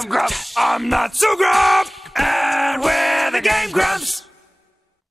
I'm Grumps. I'm not so Grump. And we're the Game Grumps.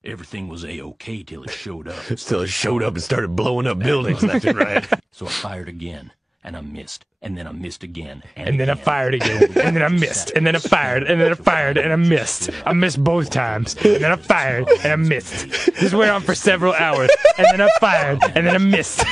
Everything was a-okay till it showed up. Still it showed up and started blowing up buildings left and right. So I fired again, and I missed, and then I missed again, and, And then I fired again. And then I missed. And then I fired. And then I fired. And I missed. I missed both times. And then I fired. And I missed. This went on for several hours. And then I fired. And then I missed.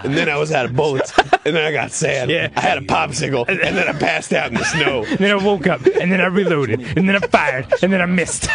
And then I was out of bullets. And then I got sad. Yeah. I had a popsicle. And then I passed out in the snow. And then I woke up. And then I reloaded. And then I fired. And then I missed.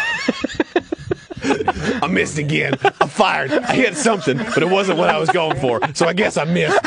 I missed again. I fired. I hit something, but it wasn't what I was going for. So I guess I missed.